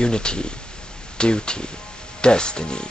unity, duty, destiny.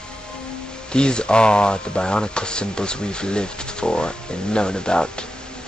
These are the bionicle symbols we've lived for and known about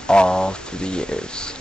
all through the years.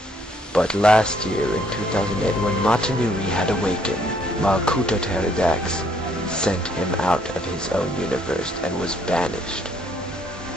But last year in 2008 when Mata Nui had awakened, Makuta Teridax sent him out of his own universe and was banished.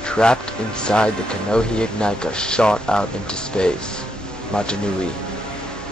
Trapped inside the Kanohi Ignika shot out into space, Mata Nui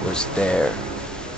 was there,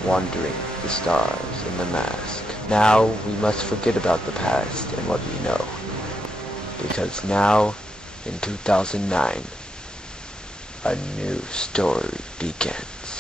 wandering the stars in the mask. Now we must forget about the past and what we know. Because now, in 2009, a new story begins.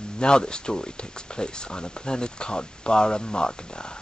Now the story takes place on a planet called Bara Magna.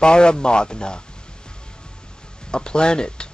Bara Magna. A planet.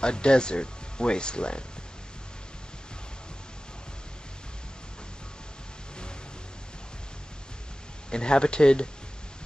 A desert wasteland. Inhabited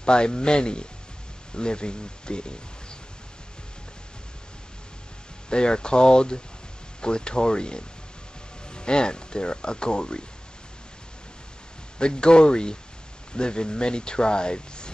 by many living beings. They are called Glatorian and they're Agori. The Gori live in many tribes,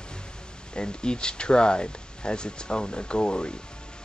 and each tribe has its own Agori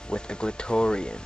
with a Glatorian.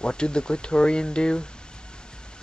What do the Glatorian do?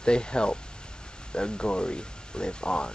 They help the Agori live on.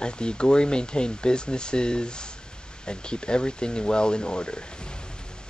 As the Agori maintain businesses and keep everything well in order.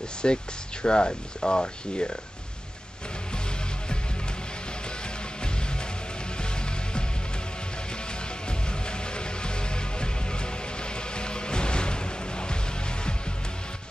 The six tribes are here.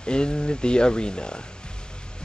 In the arena,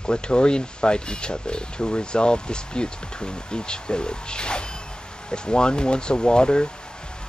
Glatorian fight each other to resolve disputes between each village. If one wants a water,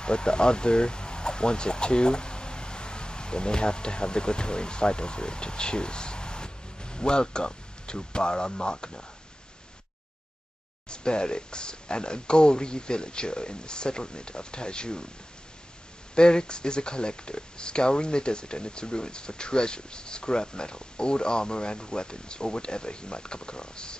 but the other wants it too, then they have to have the Glatorian fight over it to choose. Welcome to Bara Magna. Berix, an Agori villager in the settlement of Tajun. Berix is a collector, scouring the desert and its ruins for treasures, scrap metal, old armor and weapons, or whatever he might come across.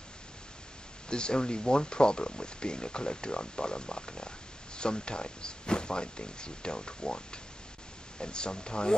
There's only one problem with being a collector on Bara Magna. Sometimes you find things you don't want. And sometimes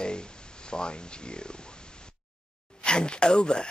they find you. Hands over.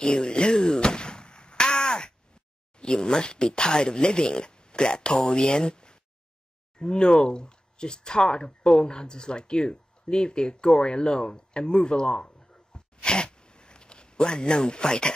You lose. Ah! You must be tired of living, Glatorian. No, just tired of bone hunters like you. Leave the Agori alone and move along. Heh. One lone fighter,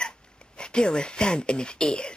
still with sand in his ears,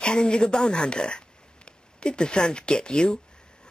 challenging a bone hunter. Did the suns get you,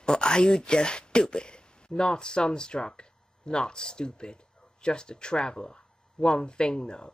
or are you just stupid? Not sunstruck, not stupid, just a traveler. One thing though.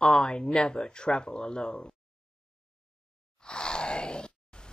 I never travel alone.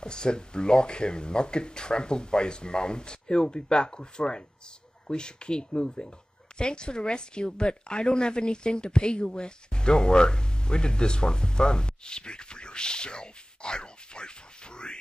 I said block him, not get trampled by his mount. He'll be back with friends. We should keep moving. Thanks for the rescue, but I don't have anything to pay you with. Don't worry, we did this one for fun. Speak for yourself. I don't fight for free.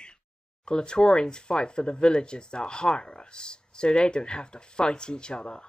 Glatorians fight for the villagers that hire us, so they don't have to fight each other.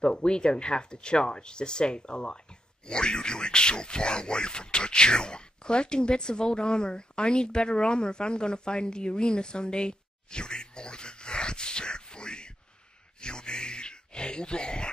But we don't have to charge to save a life. What are you doing so far away from Tajun? Collecting bits of old armor. I need better armor if I'm gonna fight in the arena someday. You need more than that, Sandflea. You need... Hold on.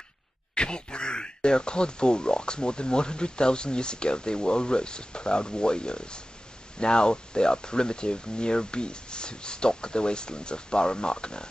Company. They are called Vorox. More than 100,000 years ago they were a race of proud warriors. Now they are primitive, near beasts who stalk the wastelands of Bara Magna.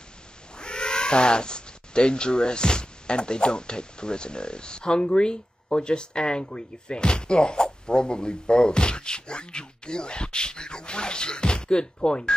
Fast, dangerous, and they don't take prisoners. Hungry or just angry, you think? Oh, Ugh, probably both. Since when do Vorox need a reason? Good point.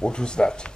What was that?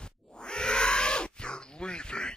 They're leaving.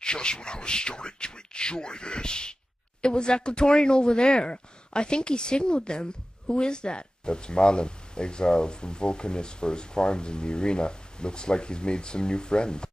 Just when I was starting to enjoy this. It was that Glatorian over there. I think he signaled them. Who is that? That's Malum, exiled from Vulcanus for his crimes in the arena. Looks like he's made some new friends.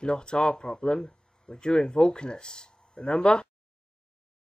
Not our problem. We're doing Vulcanus. Remember?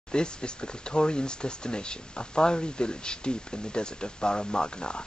This is the Glatorian's destination, a fiery village deep in the desert of Bara Magna.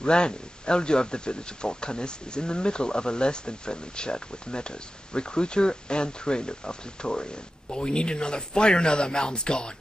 Raanu, elder of the village of Vulcanus, is in the middle of a less than friendly chat with Metus, recruiter and trainer of Glatorian. But we need another fighter now that Mountain's gone.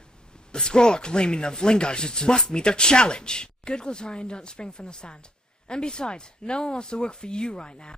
The Skrall are claiming the Flingosh must meet their challenge. Good Glatorian don't spring from the sand. And besides, no one wants to work for you right now.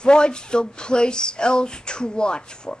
Find someplace else to watch for.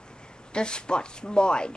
The spot's mine.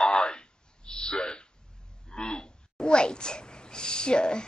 I said move. Wait. Sure.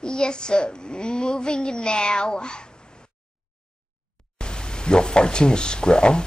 Yes, sir. Moving now. You're fighting a Skrall?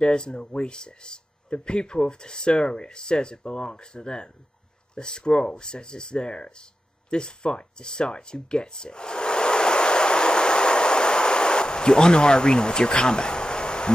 There's an oasis. The people of Tesara says it belongs to them. The Skrall says it's theirs. This fight decides who gets it. You honor our arena with your combat.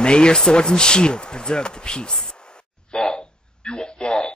May your swords and shields preserve the peace. Fall. You will fall.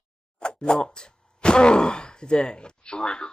Not ugh, today. Surrender.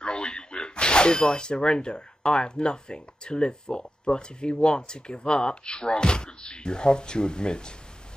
And I'll let you live. If I surrender, I have nothing to live for. But if you want to give up, Stronger concede. You have to admit,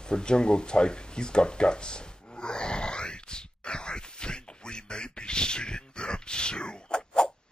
for jungle type, he's got guts. Right. And I think we may be seeing them soon.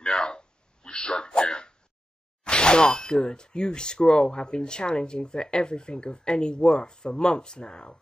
Now, we start again. not good. You Skrall have been challenging for everything of any worth for months now.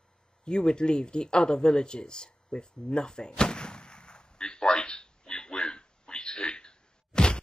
You would leave the other villages with nothing. We fight, we win, we take.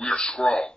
We are Skrall.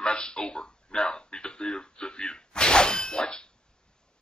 Match over. Now, meet the fate defeated. What?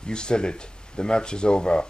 You said it. The match is over.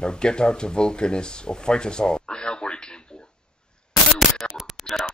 Now get out to Vulcanus or fight us all. I have what he came for. Do whatever. Now.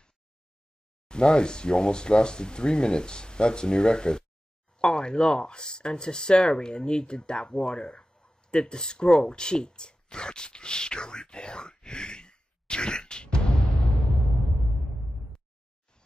Nice, you almost lasted three minutes. That's a new record. I lost, and Tesara needed that water. Did the Skrall cheat? That's the scary part. He didn't.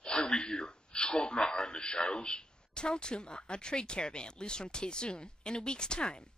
Why are we here? Skrall do not hide in the shadows. Tell Tuma a trade caravan leaves from Tajun in a week's time.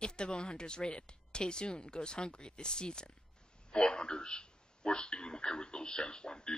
If the bone hunters raid it, Tajun goes hungry this season. Blood hunters. What's anyone care what those satisfying do?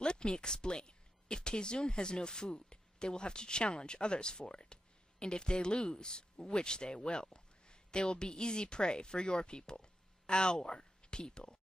Let me explain. If Tajun has no food, they will have to challenge others for it. And if they lose, which they will, they will be easy prey for your people. Our people.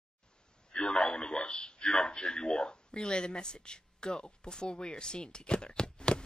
You're not one of us. Do not pretend you are. Relay the message. Go, before we are seen together.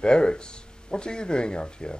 Berix, what are you doing out here?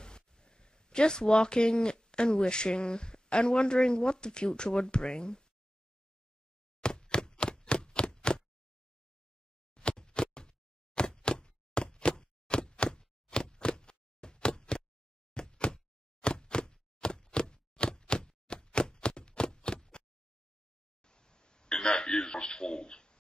Just walking and wishing and wondering what the future would bring.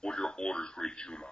What are your orders, Great Tuma?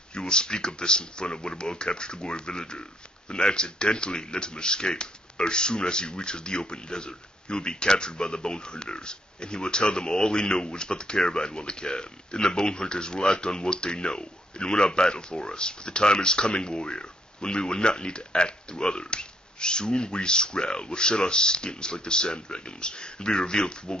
You will speak of this in front of one of our captured Gori villagers, then accidentally let him escape. As soon as he reaches the open desert, he will be captured by the bone hunters, and he will tell them all he knows about the caravan while he can. Then the bone hunters will act on what they know, and win our battle for us. But the time is coming, warrior, when we will not need to act through others. Soon we Skrall will shed our skins like the sand dragons, and be revealed for what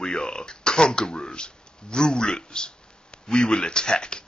we are. Conquerors, rulers. We will attack.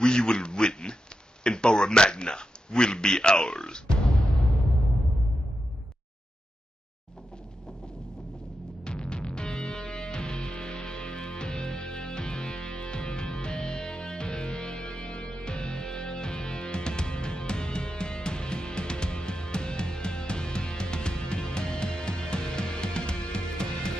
We will win, and Bara Magna will be ours.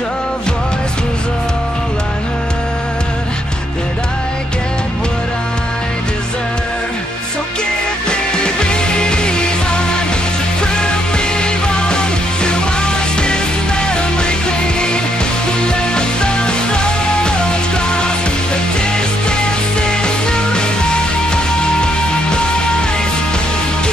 Found